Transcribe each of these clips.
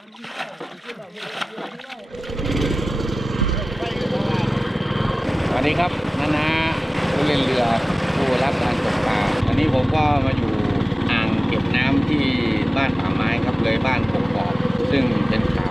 สวัสดีครับนานาผู้เล่นเรือผู้รับการตกปลาอันนี้ผมก็มาอยู่อ่างเก็บน้ำที่บ้านป่าไม้ครับเลยบ้านกกอกซึ่งเป็นเขา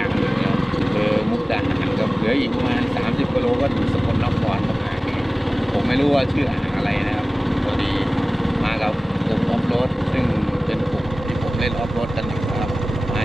ดังๆอยู่แล้วเออมุกดาหารกับเหลืออีกประมาณ 30กิโลก็ถึงสกลนครครับอ่างนี้ผมไม่รู้ว่าชื่ออ่างอะไรนะครับพอดีมากับกลุ่มออฟโรดซึ่งเป็นกลุ่มที่ผมเล่นออฟโรดกันอยู่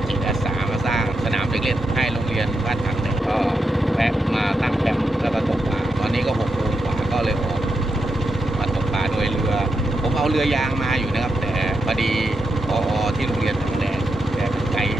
จิตอาสามาสร้างสนามเด็กเล่นให้โรงเรียนบ้านถังเนี่ยก็แวะมาตั้งแคมป์แล้วก็ตกปลาตอนนี้ก็หกโมงกว่าก็เลยออกมาตกปลาโดยเรือ ผมเอาเรือยางมาอยู่นะครับ แต่พอดีพอที่โรงเรียนถังแดงแกเป็นไกด์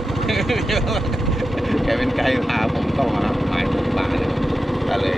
แกเป็นไกด์พาผมต้องมาหมายตกปลาเลยก็เลย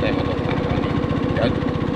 เลยมาตกปลาตอนนี้เดี๋ยว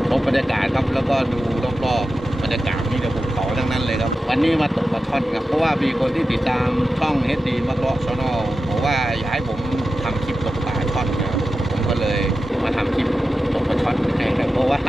พบบรรยากาศครับแล้วก็ดูรอบๆบรรยากาศ มีแต่ภูเขาทั้งนั้นเลยครับ วันนี้มาตกปลาช่อนครับ เพราะว่ามีคนที่ติดตามช่องเฮดดีมาเลาะชานอลบอกว่าอยากให้ผมทำคลิปตกปลาช่อนนะครับ ผมก็เลยมาทำคลิปตกปลาช่อนให้ครับเพราะว่า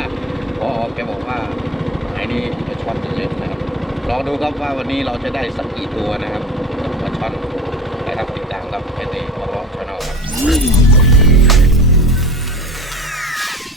พอแกบอกว่าไอ้นี่ปลาช่อนจะเล่นนะครับ ลองดูครับว่าวันนี้เราจะได้สักกี่ตัวนะครับตกปลาช่อนไปทำติดตามกับเฮดดีมาเลาะชานอลครับ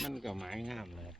มันก็ไม้งามเลย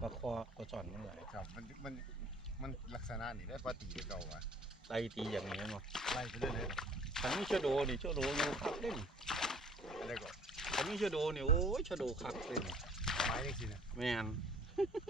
ปลาคอปลาช่อนมันไหลครับมันมัน มันลักษณะนี่ได้ปฏิเก่าวะไล่ตีอย่างนี้เนาะไล่ไปเรื่อยทั้งนี้ชะโดนี่ชะโดอยู่คักเล่นๆอะไรก็ทั้งนี้ชะโดนี่โอ้ยชะโดคักเล่นไม้ยังสินะแมน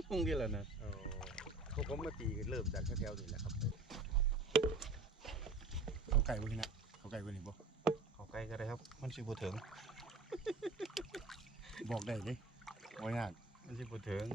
มึงกี่แล้วนะเออพวกผมมาตีกันเริ่มจากแถวๆนี่แหละครับเขาไก่บ่พี่นะเขาไก่บ่นี่บ่เขาใกล้ก็ได้ครับ มันสิบ่ถึงบอกได้เลยบ่ยากมันสิบ่ถึง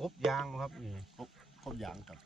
กบยางครับนี่ครบอย่างครับ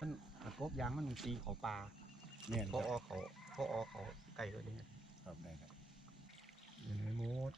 มันกบยางมันตีเขาปลาแม่นเพคราะรับอเขาเพราะอเขาไก่ตัวนี้ครับได้ครับอยู่ในมูด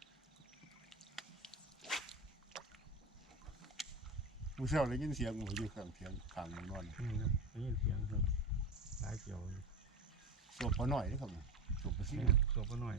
มื้อเช้าได้ยินเสียงหมูอยู่ข้างเถียงข้างมันนอนนี่ครับได้ยินเสียงครับสายเกี่ยวอยู่สวบพอหน่อยเด้อครับสวบไปสินี่สวบมาหน่อย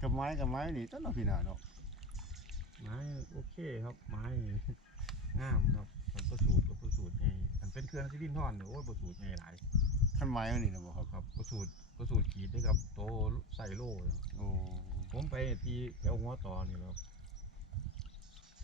กับไม้กับไม้นี่ต้นเนาะพี่นาเนาะ ไม้โอเคครับไม้งามครับมันประสูตรกับประสูตรไงมันเป็นเครื่องซิลินทอนเนี่ยโอ้ยประสูตรไงหลายคันไม้อันนี้นะบ่ครับครับประสูตรประสูตรขีดได้กับโตใส่โล่เลยโอ้ผมไปที่แถวหัวตอนี่แล้ว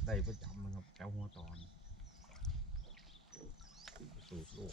ได้ประจำนะครับแถวหัวตอนประสูตรโล่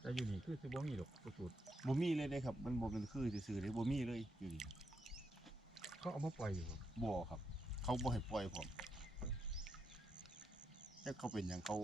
แต่อยู่นี่คือสิบ่มีดอกประสูตรบ่มีเลยเด้ครับ มันบ่เป็นคือซื่อๆเด้บ่มีเลยอยู่นี่ เขาเอามาปล่อยอยู่ครับบ่ครับ เขาบ่ให้ปล่อยผมแต่เขาเป็นอย่างเขา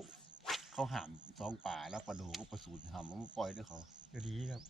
เขาห้ามสองป่าแล้วปลาโดก็ประสูติห้ามเอามาปล่อยด้วยเขา ก็ดีครับ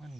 มัน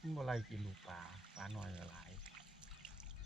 มันบ่ไรกินลูกปลาปลาน้อยก็หลาย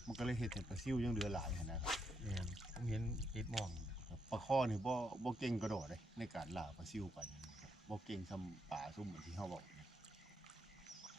มันก็เลยเฮ็ดให้ปลาซิวยังเหลือหลายหั้นนะครับเนี่ยผมเห็นติดหมองครับปลาข้อนี่บ่บ่เก่งกระโดดเลยในการล่าปลาซิวไปนะครับบ่เก่งทำป่าซุ่มเหมือนที่เฮาบอก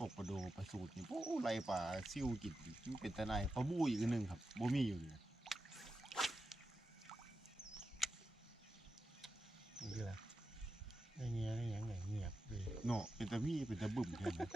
นะพวกปลาโดปลาสูตรนี่โอ้ไล่ปลาซิวกินมันเป็นตะไนปลาบูอีกอันหนึงครับบ่มีอยู่เลยนี่คืออะไรไม่เงี้ยไม่หยังไงเงียบเลยเนาะเป็นตะมีเป็นตะบึ้มแท้นะ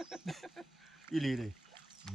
อีหลีเลย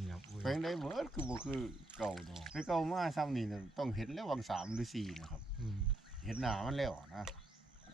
เงียบเว้ยแปลงได้เบิดคือบ่คือเก่าเนาะคือเก่ามาซ้ำนี่น่ะต้องเห็นแล้ววังสามหรือสี่นะครับอืมเห็นหนามันแล้วนะ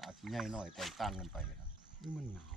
อาจจะใหญ่หน่อยแตกต่างกันไปนะนี่มันหนาว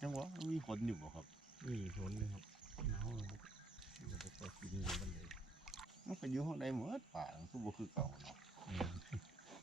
จังหวะมันมีผลอยู่บ่ครับ นี่ฝนเลยครับหนาวเลยเราจะไปกินอยู่มันเลยมันก็อยู่ข้างในหมดป่ามันคือบ่คือเก่าเนาะเนี่ย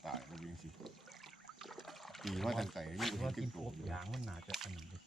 ตายแล้วจังซี่ตีมาทางไกลยังบ่เพราะเห็ว่านกิกินนโคโตบอยู่ยางมันหนาจะอันนั้นเลย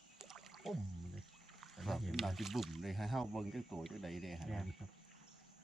ปุ่มเลยแต่คไม่รับเห็นน่าสิบุ่มเลยให้เฮาเบิ่งจังโตจังใดเด้ฮะแน่นครับ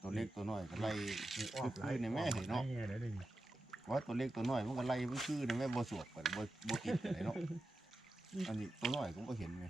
ตัวเล็กตัวน้อยก็ไล่ มีออกคือในแม่เห็นเนาะไล่ได้เลยว่าตัวเล็กตัวน้อยมันก็ไล่มันคือในแม่บ่สวบกันบ่บ่ติดกันเลยเนาะอันนี้ตัวน้อยก็บ่เห็นไง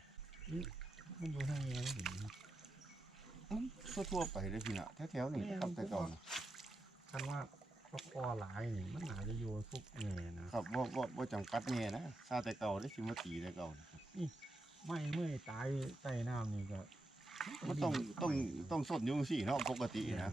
มันอยู่ทางนี้ไม่เห็นครับมันทั่วๆไปเด้อพี่น่ะแถวๆนี่นะครับแต่เก่านะคันว่าปลาคอหลายนี่มันหนาจะอยู่ทุกแง่นะครับบ่บ่บ่จำกัดแน่นะซาแต่เก่าได้สิมาตีแต่เก่านะครับไม่เมื่อยตายใต้น้ำนี่ก็มันต้องต้องต้องสดอยุ่จังซี่เนาะปกตินะ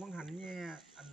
บางหันแง่อัน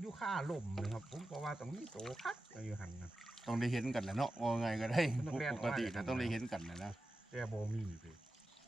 อยุค่าล่มเลยครับ ผมก็ว่าต้องมีโตคักอยู่หันนะต้องได้เห็นกันแหละเนาะว่าไงก็ได้มันต้องแล่นปกติออกมานะต้องได้เห็นกันนะนะ แต่บ่มีเลย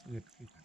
อืดคือกัน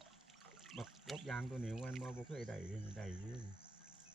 บักลบยางตัวนี้วันว่าบ่เคยได้เลยได้เลย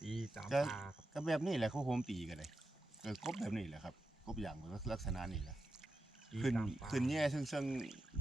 ตีสามปลาครับก็แบบนี้แหละเขาโฮมตีกันเลยก็กบแบบนี้แหละครับกบอย่างลักษณะนี้แหละตีขึ้นตามป่าขึ้นแย่ซึ่งซึ่ง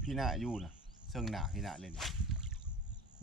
พี่หน้าอยู่นะซึ่งหน้าพี่หน้าเลยนี่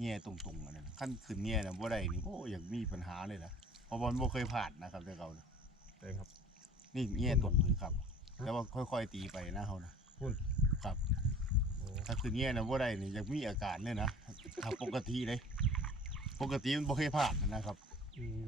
แย่ตรงๆอันนั้นขั้นขึ้นแย่นะบ่ได้นี่โอ้อยากมีปัญหาเลยนะเพราะบอลบ่เคยผ่านนะครับแต่เขานะเลยครับ นี่แย่ตรงเลยครับแต่ว่าค่อยๆตีไปนะเขานะพุ่นครับโอ้ ถ้าขึ้นแย่นะบ่ได้นี่อยากมีอาการเลยนะถ้าปกติเลย ปกติมันบ่เคยผ่านนะครับอืม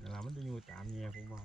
เวลามันจะอยู่ตามแง่ผมว่า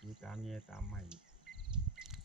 อยู่ตามแง่ตามใหม่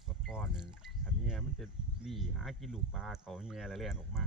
ปลาคอหนึ่งขันแง่มันจะรีหากินลูกปลาเขาแง่แล้วเลียนออกมา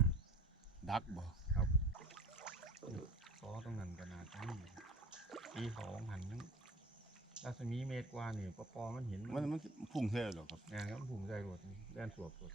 ดักบ่ซอตรงนั้นขนาดนี้ตีเขาหันยังรัศมีเมตรกว่านี่ปลาคอมันเห็นมันมันพุ่งเท่หรอครับงานก็มันผุ่มใจรถเลียนสวบรถ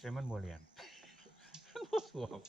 แต่มันโมเลียนบ่สวบ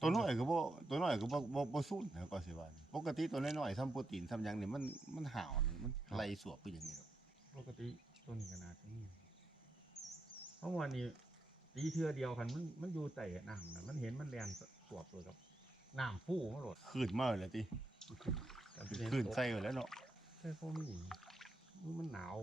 ตัวน้อยก็บ่ตัวน้อยก็บ่บ่บ่สู้นะก็สิว่าปกติตัวน้อยๆทำโปรตีนทำหยังนี่มันมันห่าวนี่มันไล่สวบไปอย่างนี้ดอกปกติตัวนี้ขนาดนี้เพราะวันนี้ตีเทือเดียวกันมันมันอยู่แต่น้ำนะมันเห็นมันแลนสวบตัวกับน้ำฟูมาโหลดขึ้นมาเลยติแต่ที่ขึ้นใส่ไว้แล้วเนาะใช่พวกนี้มันหนาว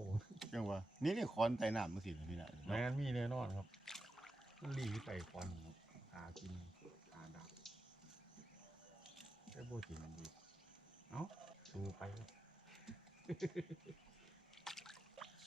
จังว่านี่นี่คอนไต่น้ำจังซี่นะพี่น่ะแมนมีแน่นอนครับมัน หลีไปควันครับหากินหาดับใช้โบจินดีเอ้าดูไปครับ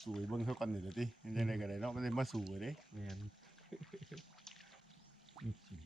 สวยเบิ่งเท่ากันนี่ล่ะติจังได๋ก็ได้เนาะมันได้มาสู่เด้แมนมีจริง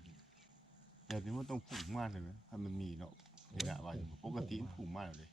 เดี๋ยวนี้มันต้องพุ่งมาเลยนะถ้ามันมีเนาะพี่น่ะว่าอยู่ปกติมันพุ่งมาแล้วเด้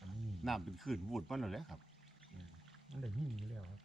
อันนี้น้ำเป็นคลื่นวูดมาแล้วแหละครับแม่นมันได้ยินอยู่แล้วครับ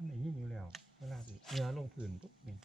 มันได้ยินอยู่แล้ว เวลาสิเนื้อลงผืนปุ๊บนี่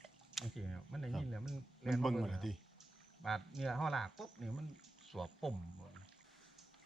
มันสิแล้วมันได้ยินแล้วมันมันเบิ่งแล่มาแล้วติบาดเนื้อห่อลากปุ๊บนี่มันสวบปุ่มหมด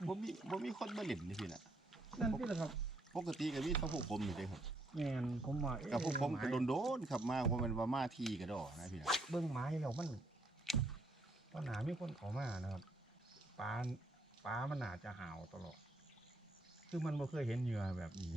บ่มีบ่มีคนมาเล่นนี่พี่น่ะนั่นพี่แหละครับปกติก็มีเท่าพวกผมนี่เด้ครับแม่นผมว่าเอ๊ะกับพวกผมก็ไโดนๆครับมาเพราะมันว่ามาทีก็ดอนะพี่น่ะเบื้องไม้แล้วมันปัญหามีคนเขามานะครับปลาปลามันอาจจะห่าวตลอด คือมันไม่เคยเห็นเหยื่อแบบนี้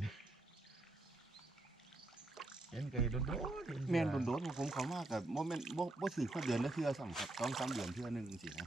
เห็นไก่โดนโดนแม่นโดนๆพวกผมเข้ามาก็บ่แม่นบ่บ่ถือว่าเดือนละเทื่อซ้ํครับ2-3เดือนเทื่อหนึงจังซี่นะ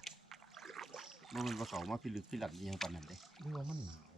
บ่แม่นว่าเขามาพิลึกพิลั่นอีหยังปานนั้นเด้เรือมันหนาว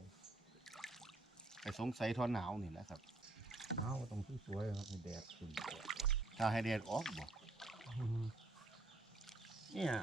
ไปสงสัยทอนหนาวนี่แหละครับ หนาวตรงที่สวยๆครับมีแดดขึ้นถ้าให้แดดออกบ่เนี่ย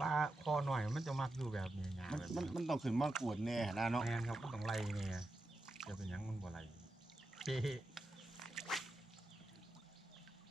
ปลาคอหน่อยมันจะมักอยู่แบบนี้งามันแบบมันนี้มันต้องขึ้นมากวนแน่นะเนาะ แมนครับมันต้องไล่เนี่ยจะเป็นหยังมันบ่ไล่เฮ้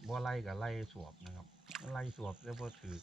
บ่ไล่กับไล่สวบนะครับมันไล่สวบแล้วบ่ถือ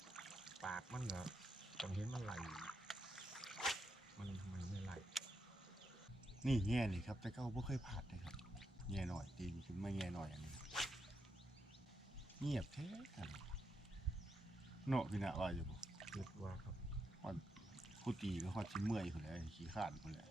ปากมันก็ต้องเห็นมันไล่มันทำไมไม่ไล่นี่แง่นี่ครับ แต่ก็บ่เคยผ่านเลยครับแง่หน่อยตีขึ้นมาแง่หน่อยอันนี้เงียบแท้กันเนาะพี่น่ะว่าอยู่บ่คิดว่าครับผู้ตีก็ฮอดสิเมื่อยพุ่นแหละขี้ข้านพุ่นแหละ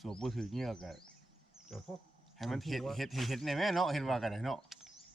สวบบ่ถือเงียกก็เดี๋ยวพวกให้มันเฮ็ดผมคิดว่าเฮ็ดให้เฮ็ดในแม่เนาะเห็นว่ากันได้เนาะ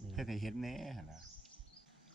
นี่เฮ็ดให้เฮ็ดแหน่หั่นน่ะ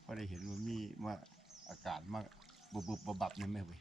พอได้เห็นมันมีมาอากาศมาบุบๆบับๆนี่แม่เว้ย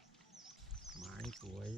ไม้สวย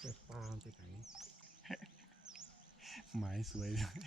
แต่ปลามันไปไหนไม้สวยเลย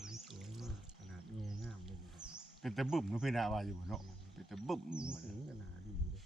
ไม้สวยมากขนาดเงี้ยงามเลยนะครับเป็นตะบึ้มเนาะพี่น่ะว่าอยู่บ่เนาะเป็นตะบึ้มถึงขนาดดีเลย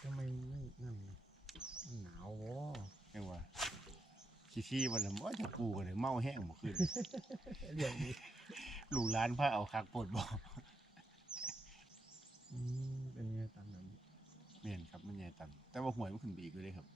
ทำไมไม่นั่นนะมันหนาววะจังว่า ขี้ๆวันละบ่จะปูกันเลยเมาแห้งบ่ขึ้นเรื่องนี้ลูกหลานพาเอาคักปวดบ่อืมเป็นไงตามนั้นแม่นครับมันใหญ่ตันแต่ว่าหวยมันขึ้นไปอีกอยู่เลยครับ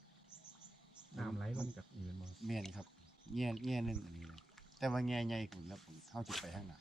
น้ำไหลลงจากอื่นมาแม่นครับแง่แง่หนึงอันนี้เลยแต่ว่าแง่ใหญ่กว่าแล้วผมเฮาสิไปข้างหน้า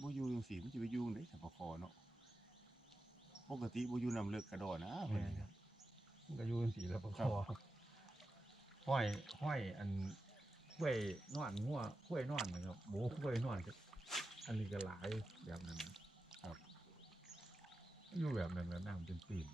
บ่อยู่จังซี่มันสิไปอยู่ได้ถ้าบ่คอเนาะปกติบ่อยู่น้ำเลิกกระโดดนะเพิ่นแม่นี่ครับมันก็อยูนสีแล้วประครัคบอ ห้อยห้อยอันห้วยนอนงัวห้วยนอนนะครับโบห้วยนอนก็อันนี้ก็หลายแบบนั้นนะครับอยู่แบบนั้นแล้วน้ำเป็นปีน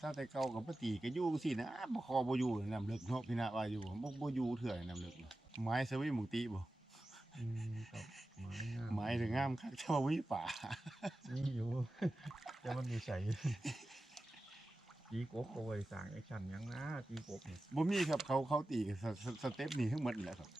ถ้าแต่เก่ากับปตีก็อยู่จังซี่นะบ่คอบ่อยู่น้ำเลิกเนาะพี่นาว่าอยู่บ่บ่อยู่เถื่อน้ำเลิกไม้สวิหมุติบ่อืมครับไม้งามไม้ถึงงามคักแต่ว่าบ่มีป่านี่อยู่แต่มันมีใส่ ตีกบเอาไว้สร้างแอคชั่นหยังนะตีกบเนี่ยบ่มีครับเขาเขาตีกันสสสเต็ปนี้ทั้งหมดแหละครับ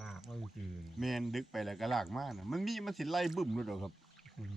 ลากมาอยู่จืนแมนดึกไปแล้วก็ลากมาน่ะมันมีมันสิไล่บึ้มเลยดอกครับอืม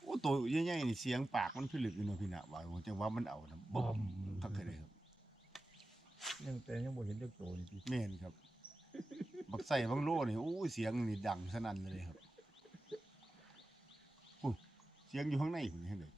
โอ้ตัวใหญ่ๆนี่เสียงปากมันพิลึกอยู่เนาะพี่นะว่าผมจังว่ามันเอานะบ่มคักแท้เลยครับยังแต่ยังบ่เห็นจักโตนี่พี่แม่นครับ บักใส่บังโลนี่โอ้ยเสียงนี่ดังสนั่นเลยครับโอ้ยเสียงอยู่ข้างในพุ่นเห็นเลย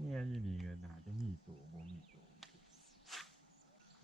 เนี่ยอยู่นี่ก็น่าจะมีโตบ่มีโต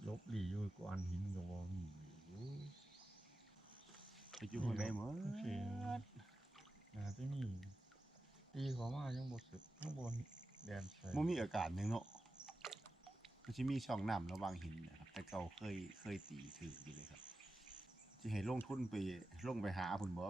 ลบหลีอยู่ก่อนหินก็บ่มีอยู่ไปอยู่ข้างในหมดโอเคน่าจะมีตีเขอมายังบ่สุดยังบ่แดนใส่มันมีอากาศหนึงเนาะมันสิมีช่องน้ำระหว่างหินนะครับ แต่เก่าเคยเคยตีถืออยู่เลยครับสิให้ลงทุนไปลงไปหาพุ่นบ่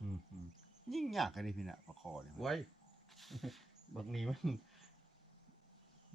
อืมอืมยิ่งยากเลยพี่น่ะปลาคอเนี่ยไว้ บักนี้มัน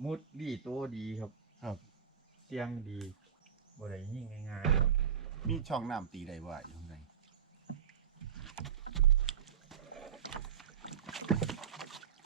มุดดีโตดีครับครับเสียงดีบ่ได้ยิงง่ายๆครับ มีช่องน้ำตีได้บ่อยู่ข้างใน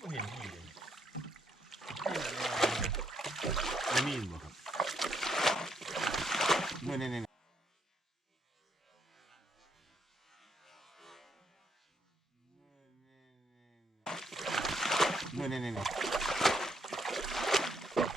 บ่เห็นดีเลย ไม่มีบ่ครับเนี่ยเนี่ยเนี่ยเนี่ยเนี่ยเนี่ยเนี่ย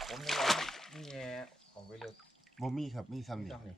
ผมนี่ว่านี่แง่ของไปเลย บ่มี ครับมีซ้ำนี่จังนี่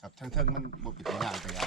ครับทั้งเทิงมันบ่ปิดอย่างไปแล้ว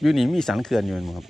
อยู่นี่มีสันเขื่อนอยู่มั้งครับ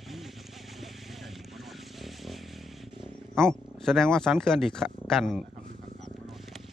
เอ้าแสดงว่าสันเขื่อนที่ขะกัน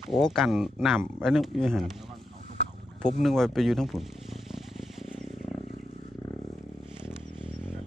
โอ้กันน้ำอันนึงอยู่หันระวังเขากับเขานะผมนึกว่าไปอยู่ทั้งผุน ร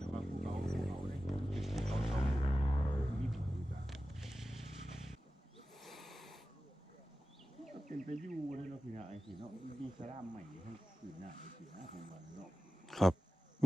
ะวังภูเขาภูเขาเลยภูเขาเขามีผลอยู่จ้ะเป็นไปอยู่เลยเนาะพี่นะไอ้สิเนาะมีสลามใหม่ทั้งคืนหน้าไอ้สินะของวันเนาะ ครับ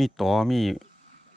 มีตอมี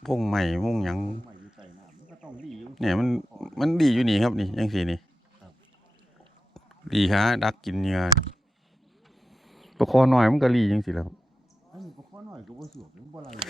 พงใหม่พงหยังใหม่อยู่ใต้น้ำมันก็ต้องดีอยู่เนี่ยมันมันดีอยู่นี่ครับนี่ยังสีนี่ครับดีฮะดักกินเหงื่อปลาคอหน่อยมันก็รีจังสิแหล้วครับอันนี้ก็ข้อหน่อยก็บ่สวกบ่ไรเลย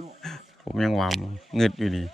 เนาะผมยังวามเงึดอยู่นี่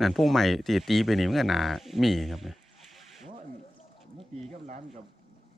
นั่นพวกใหม่ตีตีไปนี่มันก็หนามีครับเนี่ยเพราะอันเมื่อตีกับร้านกับ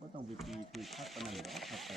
ก็ต้องไปตีคือคัดปานนั้นแล้วครับแต่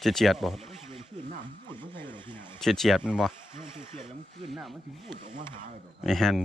เฉียดเฉียดๆบ่ครับ มันสิเป็นคลื่นน้ำพูดบ่ใช่หรอกพี่นายเฉียดเฉียดๆมันบ่มันสิเสียดแล้วมันคลื่นน้ำมันถึงพูดออกมาหาเลยดอกครับไม่ฮัน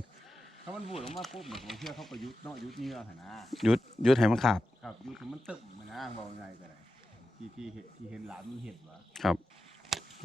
ถ้ามันพูดออกมาปุ๊บเนี่ยผมเชื่อเขาประยุทธ์เนาะยุทธ์เหงื่อหั่นนะยุดยุดให้มันขาดครับยุทธ์ให้มันตึมมันนะเว้าง่ายก็ได้ที่ที่เห็นที่เห็นหลานมันเห็นว่าครับ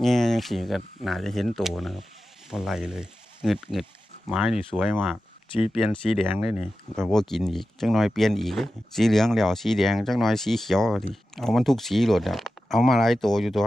แง่ยังสีก็น่าจะเห็นโตนะครับพอไล่เลยเงึดเงึดไม้นี่สวยมากสีเปลี่ยนสีแดงเลยนี่ก็บ่กินอีกจังน้อยเปลี่ยนอีกเด้สีเหลืองแล้วสีแดงจังน้อยสีเขียวเอาดิเอามันทุกสีโหลดอะ เอามาหลายโตอยู่ตัว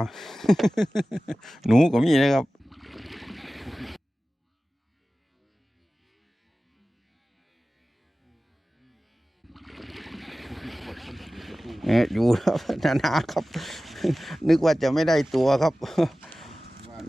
หนูก็มีนะครับเนี่ยอยู่ครับนานๆครับ นึกว่าจะไม่ได้ตัวครับ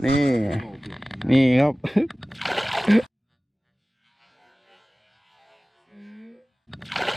นี่ นี่ครับเ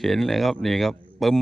เห็นเลยครับนี่ครับปึ้ม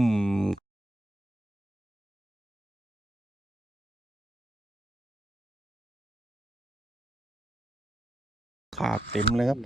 ขาดเต็มเลยครับ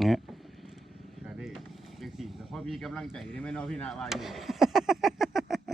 เนี่ย ก็ได้จังสี่แต่พ อมีกำลังใจได้ไหมเนาะพี่นาว่าอยู่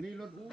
นี่รถอู้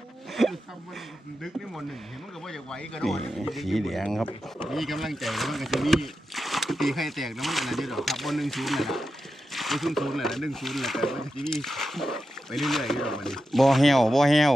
ทำมันดึกนี่หมดหนึ่งเห็นมันก็ว่าอยากไหวกระโดนี่ดสีแดงครับ มีกำลังใจแล้วมันก็จะมีตีไข่แตกแล้วมันอะไรอยู่ดอกครับบนหนึ่งศูนย์นั่นแหละบนศูนย์ศูนย์นั่นแหละหนึ่งศูนย์แหละแต่มันจะมีไปเรื่อยๆอยู่ดอกมันบ่แห้วบ่แห้ว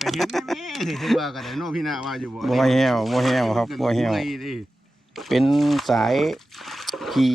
แต่เห็นไหมแม่เห็นว่ากันได้เนาะพี่นาว่าอยู่บ่บ่แห้วบ่แห้วครับบ่แห้วเมื่อยดิเป็นสายที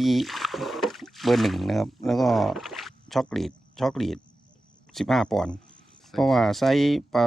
เบอร์หนึ่งนะครับ แล้วก็ ช็อกโกแลตช็อกโกแลตสิบห้าปอนด์เพราะว่าไซส์ปลา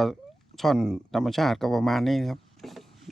ช่อนธรรมชาติก็ประมาณนี้ครับ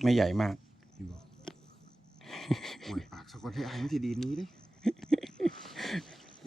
ไม่ใหญ่มากโอ้ยปากสะกดให้อายมันสิดีดนี้เดิ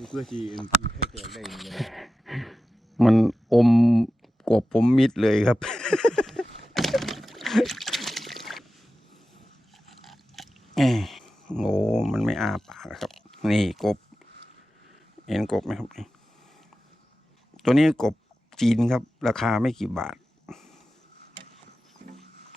เพื่อจีเอ็นให้แตกได้ยังไงมันอมกบผมมิดเลยครับ เอ้ยโง่มันไม่อาปากครับ นี่กบ เห็นกบไหมครับนี่ ตัวนี้กบจีนครับ ราคาไม่กี่บาท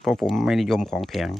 เพราะผมไม่นิยมของแพง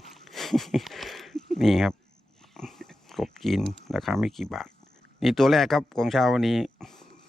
นี่ครับ กบจีนราคาไม่กี่บาท นี่ตัวแรกครับของเช้าวันนี้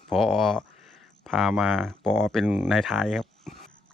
พอพามาปอเป็นนายทายครับ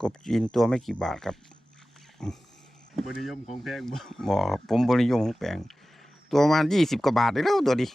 กบจีนตัวไม่กี่บาทครับบนิยมของแพงบ่บอกครับผมบริยมของแปลงตัวประมาณยี่สิบกว่าบาทเลยแล้วตัวดี